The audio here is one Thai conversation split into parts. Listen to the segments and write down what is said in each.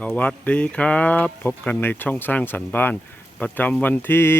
สวัสดีครับ พบกันในช่องสร้างสรรค์บ้าน ประจำวันที่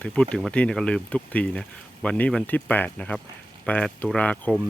ถึงพูดถึงวันที่เนี่ยก็ลืมทุกทีนะวันนี้วันที่ 8 นะครับ 8 ตุลาคม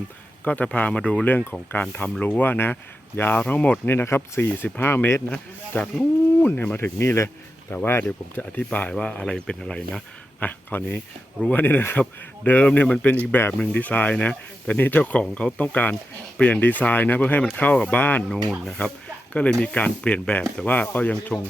ก็จะพามาดูเรื่องของการทำรั้วนะ ยาวทั้งหมดนี่นะครับ 45 เมตรนะ จากนู้นเนี่ยมาถึงนี่เลย แต่ว่าเดี๋ยวผมจะอธิบายว่าอะไรเป็นอะไรนะอะคราวนี้รั้วนี่นะครับ เดิมเนี่ยมันเป็นอีกแบบหนึ่งดีไซน์นะแต่นี่เจ้าของเขาต้องการเปลี่ยนดีไซน์นะเพื่อให้มันเข้ากับบ้านนู่นนะครับ ก็เลยมีการเปลี่ยนแบบแต่ว่าก็ยังคง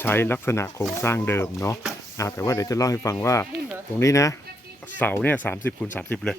ใช้ลักษณะโครงสร้างเดิมเนาะะแต่ว่าเดี๋ยวจะเล่าให้ฟังว่าตรงนี้นะเสาเนี่ยสามสิบคูณสาสิบเลย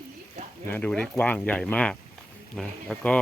นะดูได้กว้างใหญ่มากนะแล้วก็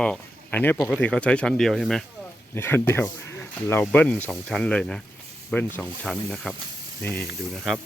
อันนี้ปกติเขาใช้ชั้นเดียวใช่ไหมในชั้นเดียวเราเบิ้ลสองชั้นเลยนะ เบิ้ลสองชั้นนะครับ นี่ดูนะครับ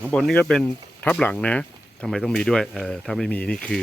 ข้างบนนี่ก็เป็นทับหลังนะทำไมต้องมีด้วยเออถ้าไม่มีนี่คือ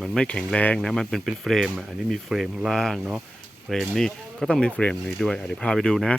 มันไม่แข็งแรงนะมันเป็นเป็นเฟรมอันนี้มีเฟรมข้างล่างเนาะ เฟรมนี่ก็ต้องมีเฟรมนี้ด้วยเดี๋ยวพาไปดูนะ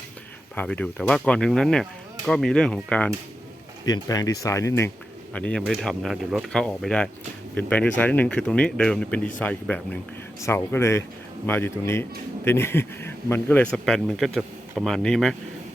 พาไปดู แต่ว่าก่อนถึงนั้นเนี่ยก็มีเรื่องของการเปลี่ยนแปลงดีไซน์นิดนึง อันนี้ยังไม่ได้ทำนะเดี๋ยวรถเข้าออกไม่ได้เปลี่ยนแปลงดีไซน์นิดนึงคือตรงนี้เดิมเป็นดีไซน์อีกแบบหนึ่งเสาก็เลยมาอยู่ตรงนี้ ทีนี้มันก็เลยสแปนมันก็จะประมาณนี้ไหม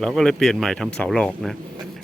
เราก็เลยเปลี่ยนใหม่ทำเสาหลอกนะ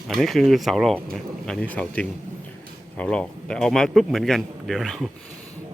อันนี้คือเสาหลอกนะอันนี้เสาจริงเสาหลอก แต่ออกมาปุ๊บเหมือนกัน เดี๋ยวเรา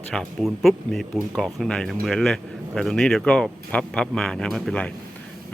ฉาบปูนปุ๊บมีปูนกรอกข้างในนะเหมือนเลย แต่ตรงนี้เดี๋ยวก็พับพับมานะไม่เป็นไร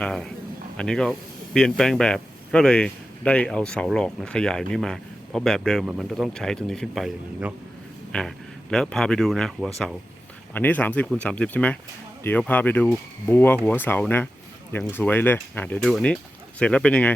อ่าอันนี้ก็เปลี่ยนแปลงแบบก็เลยได้เอาเสาหลอกนะขยายนี้มา เพราะแบบเดิมมันจะต้องใช้ตรงนี้ขึ้นไปอย่างนี้เนาะอ่าแล้วพาไปดูนะหัวเสา อันนี้ 30คูณ30 ใช่ไหมเดี๋ยวพาไปดูบัวหัวเสานะ อย่างสวยเลยอ่าเดี๋ยวดูอันนี้เสร็จแล้วเป็นยังไง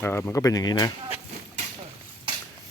เออมันก็เป็นอย่างนี้นะ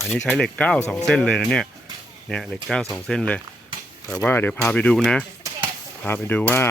อันนี้ใช้เหล็กเก้าสองเส้นเลยนะเนี่ยเนี่ยเหล็กเก้าสองเส้นเลย แต่ว่าเดี๋ยวพาไปดูนะาไปดูว่า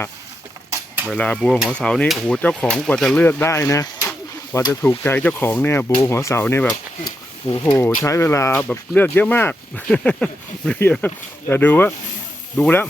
เวลาบัวหัวเสานี่โอ้โหเจ้าของกว่าจะเลือกได้นะกว่าจะถูกใจเจ้าของเนี่ยบัวหัวเสาเนี่ยแบบโอ้โห ใช้เวลาแบบเลือกเยอะมากแต่ดูว่าดูแล้ว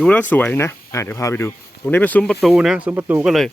ดูแล้วสวยนะอะเดี๋ยวพาไปดู ตรงนี้เป็นซุ้มประตูนะซุ้มประตูก็เลย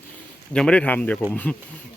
ยังไม่ได้ทำเดี๋ยวผม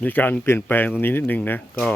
มีการเปลี่ยนแปลงตรงนี้นิดนึงนะก็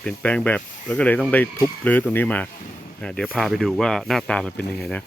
เปลี่ยนแปลงแบบแล้วก็เลยต้องได้ทุบรื้อตรงนี้มาอะเดี๋ยวพาไปดูว่าหน้าตามันเป็นยังไงนะ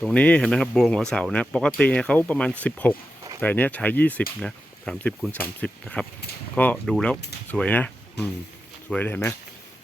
ตรงนี้เห็นไหมครับบัวหัวเสานะ ปกติเนี่ยเขาประมาณ 16 แต่เนี้ยใช้ 20 นะ30คูณ30 นะครับ ก็ดูแล้วสวยนะ อืม สวยเลยเห็นไหม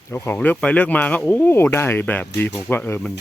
เจ้าของเลือกไปเลือกมาก็โอ้ได้แบบดีผมว่าเออมัน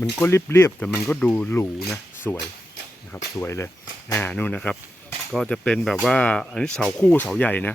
มันก็เรียบเรียบๆแต่มันก็ดูหรูนะสวยนะครับสวยเลยอ่านู่นนะครับ ก็จะเป็นแบบว่าอันนี้เสาคู่เสาใหญ่นะ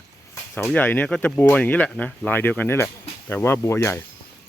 เสาใหญ่เนี่ยก็จะบัวอย่างนี้แหละนะลายเดียวกันนี่แหละ แต่ว่าบัวใหญ่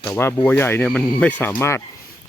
แต่ว่าบัวใหญ่เนี่ยมันไม่สามารถ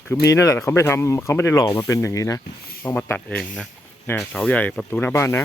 คือมีนั่นแหละแต่เขาไม่ทำเขาไม่ได้หล่อมาเป็นอย่างนี้นะต้องมาตัดเองนะเนี่ยเสาใหญ่ประตูหน้าบ้านนะ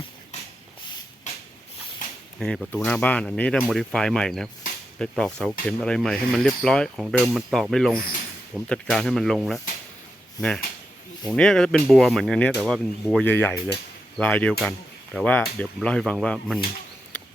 นี่ประตูหน้าบ้านอันนี้ได้โมดิฟายใหม่นะไปตอกเสาเข็มอะไรใหม่ให้มันเรียบร้อยของเดิมมันตอกไม่ลง ผมจัดการให้มันลงแล้วนะตรงนี้ก็จะเป็นบัวเหมือนอันนี้แต่ว่าเป็นบัวใหญ่ ๆ เลย ลายเดียวกัน แต่ว่าเดี๋ยวผมเล่าให้ฟังว่ามัน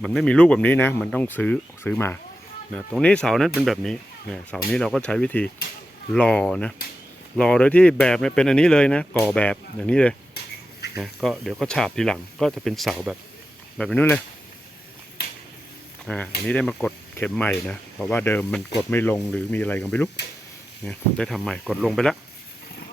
มันไม่มีลูกแบบนี้นะ มันต้องซื้อซื้อมานะตรงนี้เสานั้นเป็นแบบนี้เนี่ยเสานี้เราก็ใช้วิธีหล่อนะ หล่อโดยที่แบบเนี่ยเป็นอันนี้เลยนะก่อแบบอย่างนี้เลยนะก็เดี๋ยวก็ฉาบทีหลังก็จะเป็นเสาแบบแบบนู้นเลยอ่าอันนี้ได้มากดเข็มใหม่นะเพราะว่าเดิมมันกดไม่ลงหรือมีอะไรกันไม่รู้เนี่ยได้ทำใหม่กดลงไปแล้ว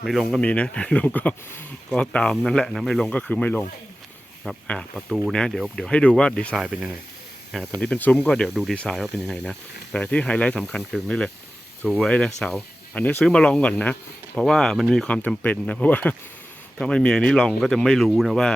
ไม่ลงก็มีนะลงก็ก็ตามนั่นแหละนะไม่ลงก็คือไม่ลงครับอ่าประตูนะเดี๋ยวเดี๋ยวให้ดูว่าดีไซน์เป็นยังไงอ่าตอนนี้เป็นซุ้มก็เดี๋ยวดูดีไซน์ว่าเป็นยังไงนะแต่ที่ไฮไลท์สำคัญคือนี่เลยสวยเลยเสาอันนี้ซื้อมาลองก่อนนะ เพราะว่ามันมีความจำเป็นนะเพราะว่าถ้าไม่มีอันนี้ลองก็จะไม่รู้นะว่า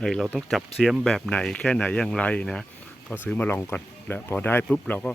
เออเราต้องจับเสียมแบบไหนแค่ไหนอย่างไรนะก็ซื้อมาลองก่อน แล้วพอได้ปุ๊บเราก็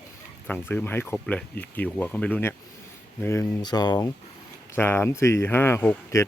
สั่งซื้อมาให้ครบเลย อีกกี่หัวก็ไม่รู้เนี่ยหนึ่งสองสามสี่ห้าหกเจ็ด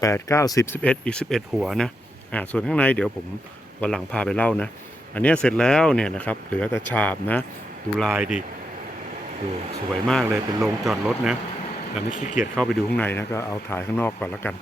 แปดเก้าสิบสิบเอ็ดอีกสิบเอ็ดหัวนะอ่าส่วนข้างในเดี๋ยวผมวันหลังพาไปเล่านะ อันนี้เสร็จแล้วเนี่ยนะครับเหลือแต่ฉาบนะ ดูลายดิดูสวยมากเลยเป็นโรงจอดรถนะ อันนี้ขี้เกียจเข้าไปดูข้างในนะก็เอาถ่ายข้างนอกก่อนและกัน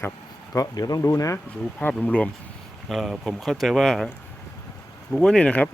ครับ ก็เดี๋ยวต้องดูนะดูภาพรวมๆเอ่อผมเข้าใจว่ารู้ว่านี่นะครับ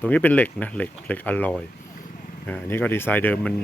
ตรงนี้เป็นเหล็กนะเหล็กเหล็กอลลอยอันนี้ก็ดีไซน์เดิมมัน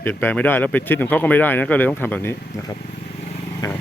เปลี่ยนแปลงไม่ได้แล้วไปชิดของเขาก็ไม่ได้นะก็เลยต้องทำแบบนี้นะครับ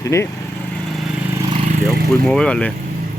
ทีนี้ เดี๋ยวคุยโม้ไว้ก่อนเลย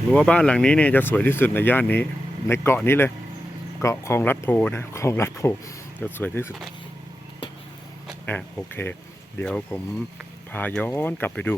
รู้ว่าบ้านหลังนี้เนี่ยจะสวยที่สุดในย่านนี้ ในเกาะนี้เลย เกาะคลองลัดโพนะคลองลัดโพจะสวยที่สุด อะโอเค เดี๋ยวผมพาย้อนกลับไปดู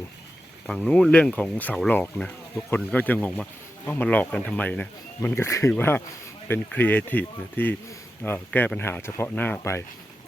ฝั่งนู้นเรื่องของเสาหลอกนะทุกคนก็จะงงว่าเอามาหลอกกันทำไมนะมันก็คือว่าเป็นครีเอทีฟนะที่แก้ปัญหาเฉพาะหน้าไป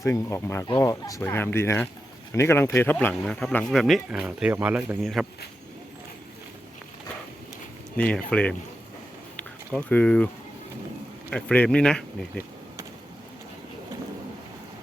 ซึ่งออกมาก็สวยงามดีนะ อันนี้กำลังเททับหลังนะทับหลังแบบนี้เทออกมาแล้วแบบนี้ครับ นี่เฟรม ก็คือเฟรมนี่นะนี่นี่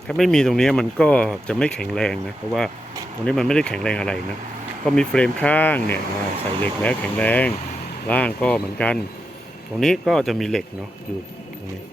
ถ้าไม่มีตรงนี้มันก็จะไม่แข็งแรงนะ เพราะว่าตรงนี้มันไม่ได้แข็งแรงอะไรนะ ก็มีเฟรมข้างเนี่ยใส่เหล็กแล้วแข็งแรง ล่างก็เหมือนกัน ตรงนี้ก็จะมีเหล็กเนาะอยู่ตรงนี้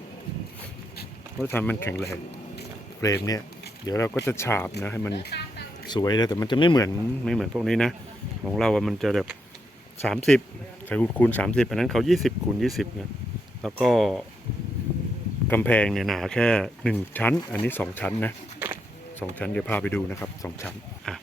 เพื่อทำมันแข็งแรง เฟรมเนี่ยเดี๋ยวเราก็จะฉาบนะให้มันสวยเลยแต่มันจะไม่เหมือนไม่เหมือนพวกนี้นะ ของเราอะมันจะแบบสามสิบใส่คูณสามสิบอันนั้นเขายี่สิบคูณยี่สิบนะแล้วก็ กำแพงเนี่ยหนาแค่หนึ่งชั้น อันนี้สองชั้นนะสองชั้นเดี๋ยวพาไปดูนะครับสองชั้นอะ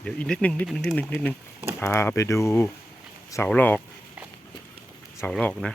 เดี๋ยวอีกนิดนึงนิดนึงนิดนึงนิดนึงพาไปดูเสาหลอก เสาหลอกนะ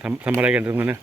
ทำทำอะไรกันตรงนั้นนะ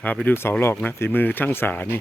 พาไปดูเสาหลอกนะฝีมือช่างสานี่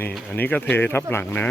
นี่อันนี้ก็เททับหลังนะ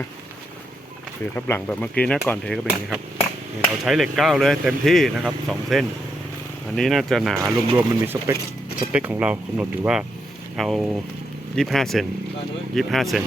เททับหลังแบบเมื่อกี้นะก่อนเทก็เป็นอย่างนี้ครับนี่เราใช้เหล็กเก้าเลยเต็มที่นะครับสองเส้น อันนี้น่าจะหนารวมๆมันมีสเปคสเปคของเรากำหนดอยู่ว่าเอา 25 เซน25 เซน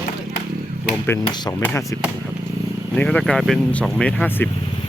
รวมเป็น2เมตร50นะครับอันนี้ก็จะกลายเป็น2เมตร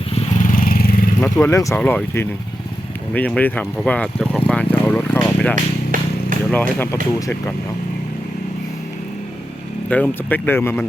50มาทวนเรื่องเสาหล่ออีกทีหนึ่งตรงนี้ยังไม่ได้ทำเพราะว่าเจ้าของบ้านจะเอารถเข้าออกไม่ได้ เดี๋ยวรอให้ทำประตูเสร็จก่อนเนาะเดิมสเปคเดิมมัน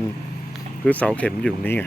คือเสาเข็มอยู่ตรงนี้ไง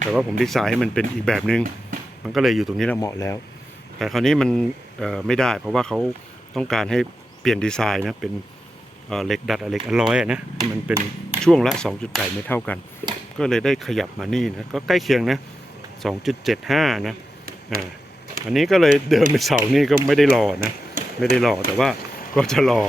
แต่ว่าผมดีไซน์ให้มันเป็นอีกแบบนึง มันก็เลยอยู่ตรงนี้แล้วเหมาะแล้ว แต่คราวนี้มัน ไม่ได้ เพราะว่าเขาต้องการให้เปลี่ยนดีไซน์นะเป็นเเหล็กดัดเหล็กอลอยนะมันเป็นช่วงละ 2.8 ไม่เท่ากัน ก็เลยได้ขยับมานี่นะก็ใกล้เคียงนะ 2.75 นะอ่าอันนี้ก็เลยเดิมเป็นเสานี่ก็ไม่ได้รอนะไม่ได้รอแต่ว่าก็จะรอ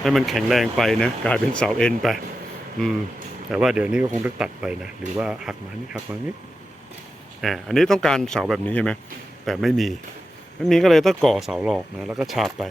ให้มันแข็งแรงไปนะกลายเป็นเสาเอ็นไปอืมแต่ว่าเดี๋ยวนี้ก็คงต้องตัดไปนะหรือว่าหักมานี่หักมานี่อ่าอันนี้ต้องการเสาแบบนี้ใช่ไหมแต่ไม่มี ไม่มีก็เลยต้องก่อเสาหลอกนะแล้วก็ฉาบไป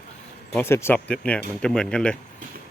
พอเสร็จสับเนี่ยมันจะเหมือนกันเลย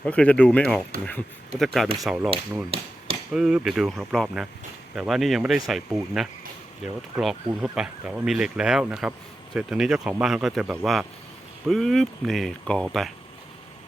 ก็คือจะดูไม่ออกนะก็จะกลายเป็นเสาหลอกนู่นปึ๊บเดี๋ยวดูรอบๆนะ แต่ว่านี่ยังไม่ได้ใส่ปูนนะ เดี๋ยวกรอกปูนเข้าไป แต่ว่ามีเหล็กแล้วนะครับ เสร็จตอนนี้เจ้าของบ้านเขาก็จะแบบว่าปึ๊บนี่ก่อไป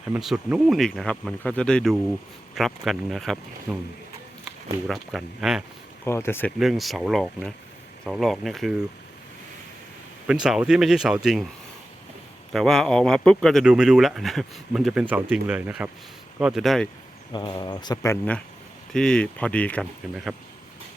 ให้มันสุดนู่นอีกนะครับ มันก็จะได้ดูรับกันนะครับนู่นดูรับกันอะก็จะเสร็จเรื่องเสาหลอกนะ เสาหลอกเนี่ยคือ เป็นเสาที่ไม่ใช่เสาจริง แต่ว่าออกมาปุ๊บก็จะดูไม่ดูแล้วนะมันจะเป็นเสาจริงเลยนะครับ ก็จะได้สเปนนะที่พอดีกันเห็นไหมครับ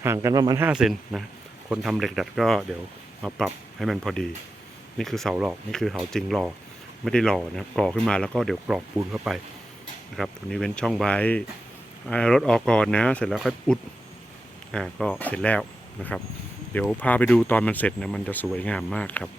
ห่างกันประมาณ5เซนนะคนทำเหล็กดัดก็เดี๋ยวมาปรับให้มันพอดี นี่คือเสาหลอกนี่คือเสาจริงหลอกไม่ได้หล่อนะครับก่อขึ้นมาแล้วก็เดี๋ยวกรอกปูนเข้าไปนะครับตรงนี้เว้นช่องไว้รถออกก่อนนะ เสร็จแล้วค่อยอุดอ่าก็เสร็จแล้วนะครับ เดี๋ยวพาไปดูตอนมันเสร็จเนี่ยมันจะสวยงามมากครับ